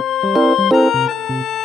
Música